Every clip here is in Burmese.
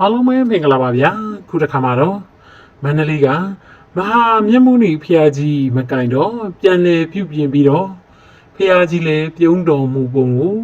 အားလုံးပဲမင်္ဂလာပါဗျာခုတစ်ခါမှာတော့မန္တလေးကမဟာမြတ်မုနီဖျားကြီးမကင်တော့ပြန်လေပြုပြင်ပြီးတော့ဖျားကြီးလည်းပြုံးတော်မူပုံကို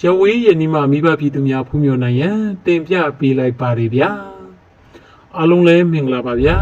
ရဝေးရနီမမိဘပြည်သူများဖူးမြော်နိုင်ရန်တင်ပြပေးလိုက်ပါတယ်ဗျာအားလုံးလည်းမင်္ဂလာပါဗျာ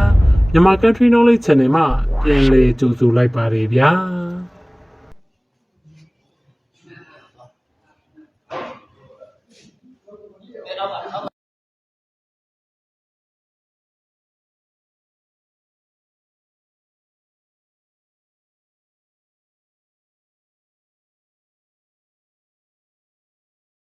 မြန်မာ Country Knowledge Channel မှာပြန်လေကြိုဆိုလိုက်ပါတယ်ဗျာ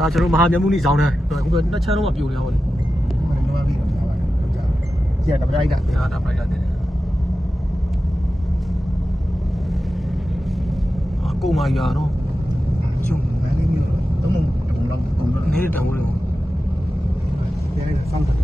ဒါကျွန်တော်မဟာမြတ်မုနိဇောင်းတန်းဟိုကနှစ်ချမ်းလုံးကပြိုနေအောင်လေဘယ်လိုလဲပြီးတော့ကြာကြာကျန်တယ်ဗျာအဲ့ဒါဒါဒါပိုက်တာတဲ့အာကိုမာယာနော်ကျုံမန်းလေးမျိုးတော့မတုံလောက်တုံတော့နေတဲ့တန်ဖိုးလေးကိုရဲရစောင့်တယ်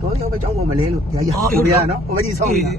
တော့ရောက်ပဲကြောင်းပေါ်မလဲလို့ရရဟိုရနော်ဟိုဘက်ကြီးစောင့်နေတာ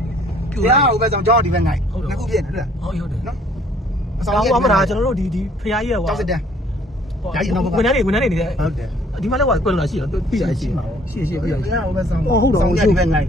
ပြိုပြာလာဟိုဘက်ဆောင်ကြောင်းဒီဘက်ငိုက်နှစ်ခုပြည့်တယ်ဟုတ်လားဟုတ်ဟုတ်တယ်နော်အဆောဆောင်င်းကြီးအမနာကျွန်တော်တို့ဒီဒီဖရားကြီးကကြောက်စတဲ့ ဝန်ထမ်းတွေဝန်ထမ်းတွေနေတဲ့ဟုတ်တယ်ဒီမှာလည်းကွယ်လာရှိတော့ပြရရှိရှိရှိပြရရှိပြာဟိုဘက်ဆောင်ဆောင်ရဒီဘက်ငိုက်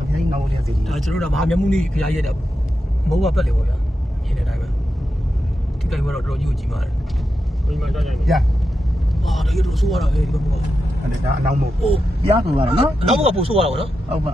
အများကြီးနောက်ရစီဒါကျွန်တော်တို့မဟာမြတ်မုနိဖရားကြီးတဲ့မဟုတ်ပါပက်လေပေါ့ဗျာရင်းတဲ့အတိုင်းပဲဒီကိစ္စကတော့တော်တော်ကြီးကိုကြီးမားတယ်ဘယ်မှာကြောက်ကြလဲရအာတကယ်တော့ဆိုးရတာပဲဒီဘက်မှာအဲ့ဒါအနောက်မို့အိုးပြားကတော့နော်နောက်ဘက်ကပို့ဆိုးရတာပေါ့နော်ဟုတ်ပါ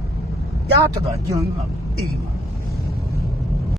ပြားတော်တော်ကျုံမှာအေးမှာ